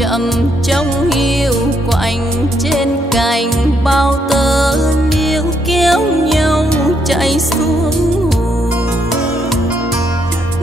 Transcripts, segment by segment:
chậm trong hiu quạnh. Trên cành bao tơ liêu kéo nhau chạy xuống hồ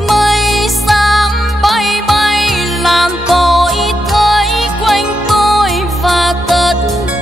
mây xám bay bay làm tôi thấy quanh tôi và tất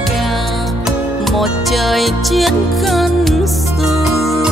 cả một trời chiến khăn sương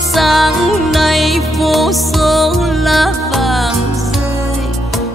sáng nay vô số lá vàng rơi,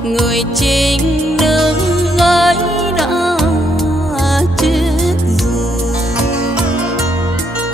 người chính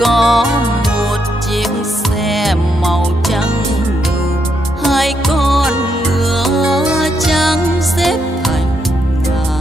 có một chiếc xe màu trắng đường hai con ngựa trắng xếp thành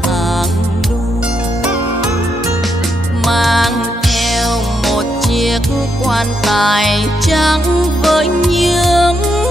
hàng đu, mang theo một chiếc quan tài trắng với những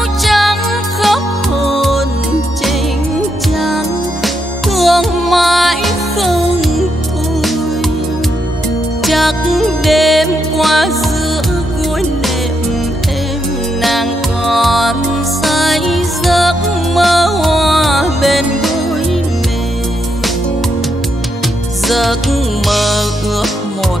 ước một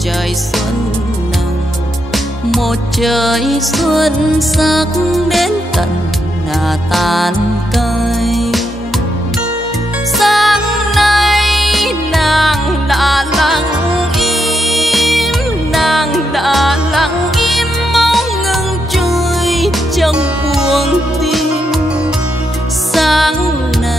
trời xuân nồng một trời xuân sắc đến tận là tàn cây.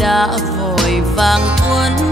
Đã vội vàng cuốn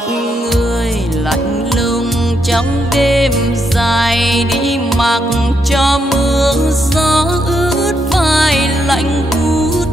một người lạnh lùng trong đêm dài đi mặc cho mưa gió ướt vai lạnh buốt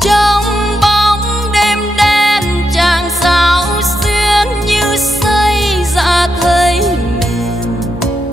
trong bóng đêm đen chàng sao xuyên như say dạ thấy mềm,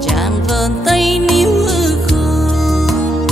chàng vờn tay níu hư không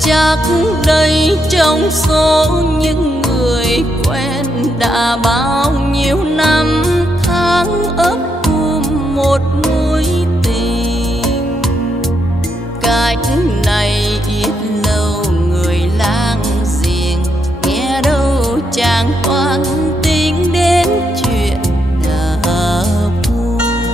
chắc đây trong số những người người quen đã bao nhiêu năm?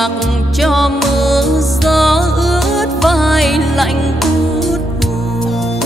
Mặc cho mưa gió ướt vai lạnh buốt buồn.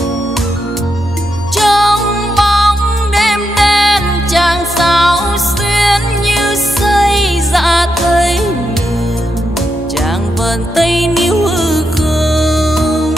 Trong bóng đêm đen chàng sao xuyên như say dạ thấy mềm chàng vần tay níu hư không,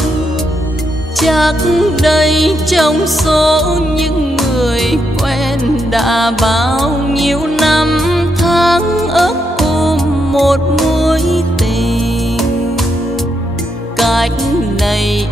chắc đây trong số những người quen đã bao nhiêu năm tháng ấp ôm một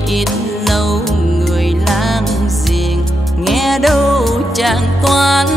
ít lâu người lang giềng nghe đâu chàng toán